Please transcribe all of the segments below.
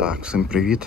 Так, всім привіт.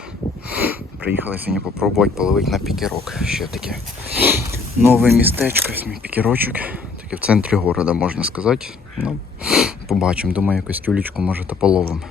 Приїхали сьогодні попробувати половити на пікерок. Ще таке нове містечко, пікерочок. Таке в центрі міста, можна сказати. Ну, побачимо. Думаю, якусь тюлечку може та половимо.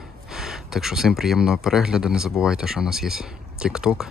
Так що всім приємного перегляду. Не забувайте, що у нас є TikTok.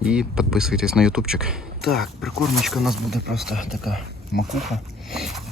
І підписуйтесь на ютубчик. Так, прикормочка у нас буде просто така макуха,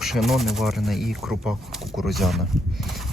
пшено не варене і крупа кукурузяна.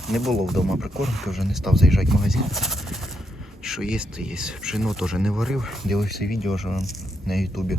Не було вдома прикормки, вже не став заїжджати в магазин. Що то є. Пшено теж не варив, дивився відео вже на ютубі.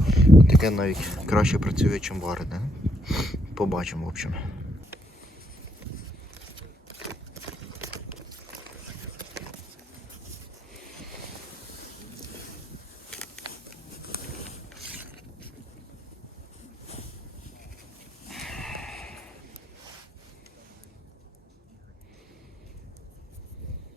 Таке навіть краще працює, ніж варене. Побачимо, в общем.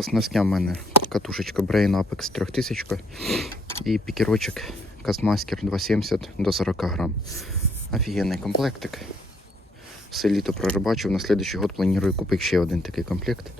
По в мене катушечка Brain Apex 3000 і пікерочок Castmaster 270 до 40 грам. Офігенний комплектик. Все літо прорибачив, на слідуючий год планую купити ще один такий комплект.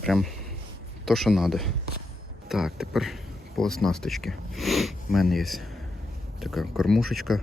Прям то, що треба. Так, тепер по оснасточці. У мене є така кормушечка.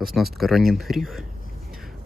Оснастка Running Rig.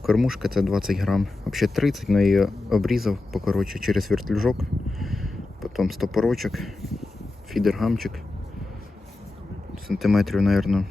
Кормушка це 20 грам, взагалі 30, але її обрізав покоротше через вертлюжок. Потім стопорочок, фідергамчик. Сантиметрів, мабуть,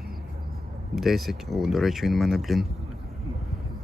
10. О, до речі, він в мене, блін,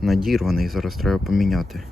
надірваний, зараз треба поміняти.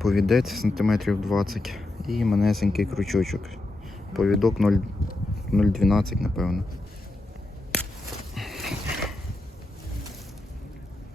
Повідець сантиметрів 20 і манесенький крючочок. Повідок 0,12, напевно.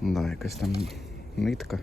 Да, якась там нитка.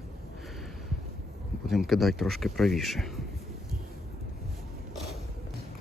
Будемо кидати трошки правіше.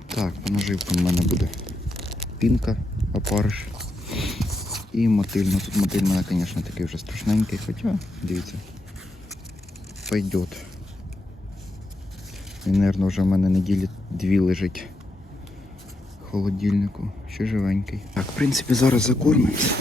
Так, по наживкам в мене буде пінка, опариш і мотиль. Ну тут мотиль в мене, звісно, такий вже страшненький, хоча, дивіться, пойдет. Він, мабуть, вже в мене неділі дві лежить в холодильнику. Ще живенький. Так, в принципі, зараз закормимося.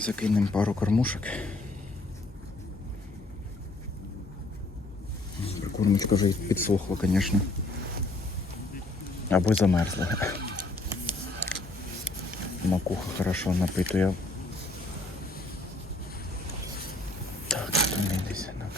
Закинемо пару кормушек. Прикормочка вже підсохла, звісно. Або замерзла. Макуха хорошо напитує. Так, так.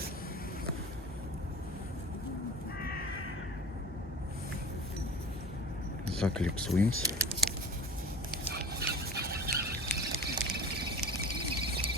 Закліпсуємось.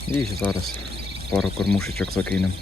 І зараз пару кормушечок закинемо.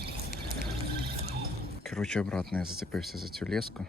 Коротше, обратно я зацепився за цю леску.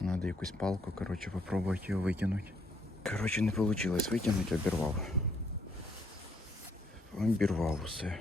Надо якусь палку, коротше, попробувати її витягнути. Коротше, не вийшло витягнути, обірвав. Обірвав усе.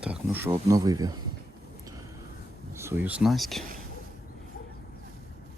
Так, ну що, обновив я свою снасть.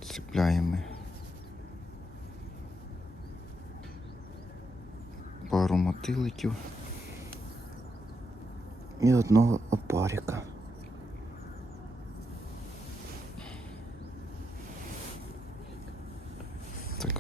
Цепляємо. Пару мотиликів і одного опарика.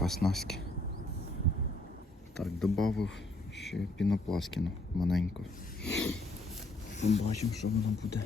Снасть. Так, додав ще пінопласкіну маленьку. Побачимо, що воно буде.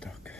Так.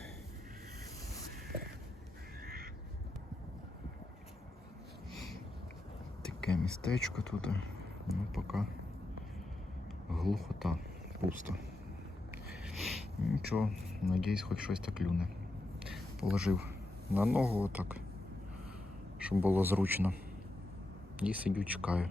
Таке містечко тут. Ну поки глухота, пусто. Нічого, надіюсь, хоч щось так клюне. Положив на ногу отак, щоб було зручно. І сидю, чекаю.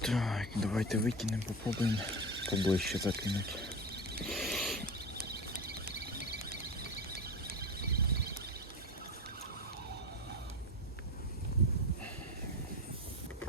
Так, давайте викинемо, попробуємо поближче закинути.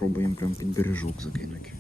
Пробуємо прям під бережок закинути.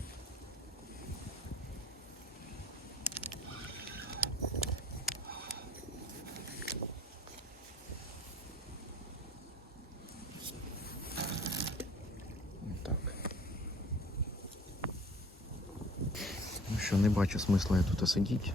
Ну що, не бачу смисла я тут сидіти.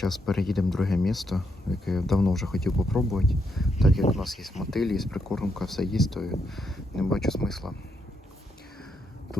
Зараз переїдемо в друге місто, яке я давно вже хотів попробувати. Так як у нас є мотиль, є прикормка, все є, то не бачу смисла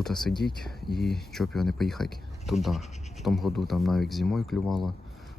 тут сидіти і щоб його не поїхати туди. В тому году там навіть зимою клювала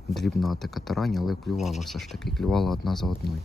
дрібна така тарань, але клювала все ж таки, клювала одна за одною.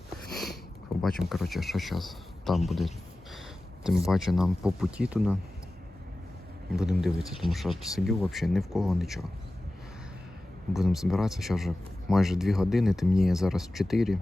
Побачимо, коротше, що зараз там буде. Тим паче нам по путі туди. Будемо дивитися, тому що сидю взагалі ні в кого нічого. Будемо збиратися, зараз вже майже 2 години, темніє зараз 4.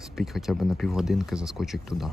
Спіть хоча б на півгодинки заскочить туди.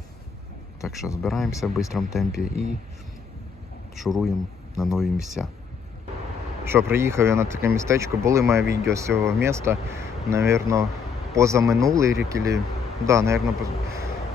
Так що збираємося в швидкому темпі і шуруємо на нові місця. Що, приїхав я на таке містечко, були моє відео з цього міста, навірно, позаминулий рік, или... да, навірно,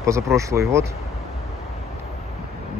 позапрошлий год.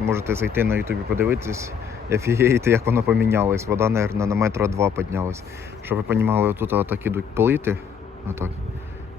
Можете зайти на ютубі подивитись і офігієте, як воно помінялось. Вода, навірно, на метра два піднялась. Щоб ви розуміли, тут отак ідуть плити, отак,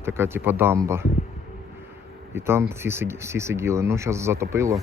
така типа дамба. І там всі, всі сиділи. Ну, зараз затопило.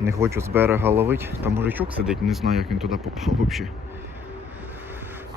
Не хочу з берега ловити. Там мужичок сидить, не знаю, як він туди попав взагалі.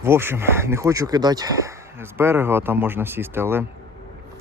В общем, не хочу кидати з берега, а там можна сісти, але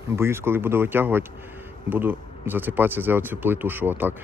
боюсь, коли буду витягувати, буду зацепатися за оцю плиту, що отак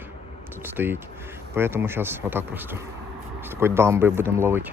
тут стоїть. Поэтому зараз отак просто з такої дамби будемо ловити.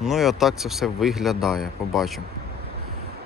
Ну і отак це все виглядає, побачимо.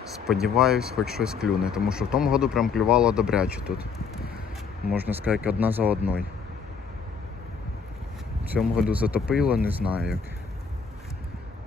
Сподіваюсь, хоч щось клюне, тому що в тому году прям клювало добряче тут. Можна сказати, одна за одною. В цьому году затопило, не знаю як.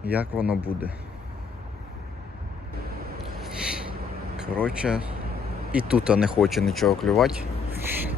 Як воно буде. Коротше, і тут не хоче нічого клювати.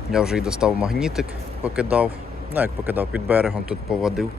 Я вже і достав магнітик, покидав. Ну як покидав, під берегом тут поводив.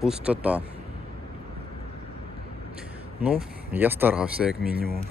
Пустота. Ну, я старався як мінімум.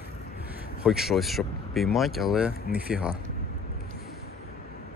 Хоч щось, щоб піймати, але ніфіга.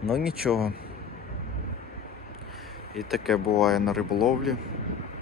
Ну нічого. І таке буває на риболовлі.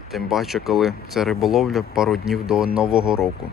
Тим паче, коли це риболовля пару днів до Нового року.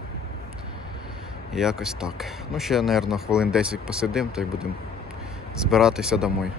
Якось так. Ну, ще, мабуть, хвилин 10 посидимо, то й будемо збиратися домой.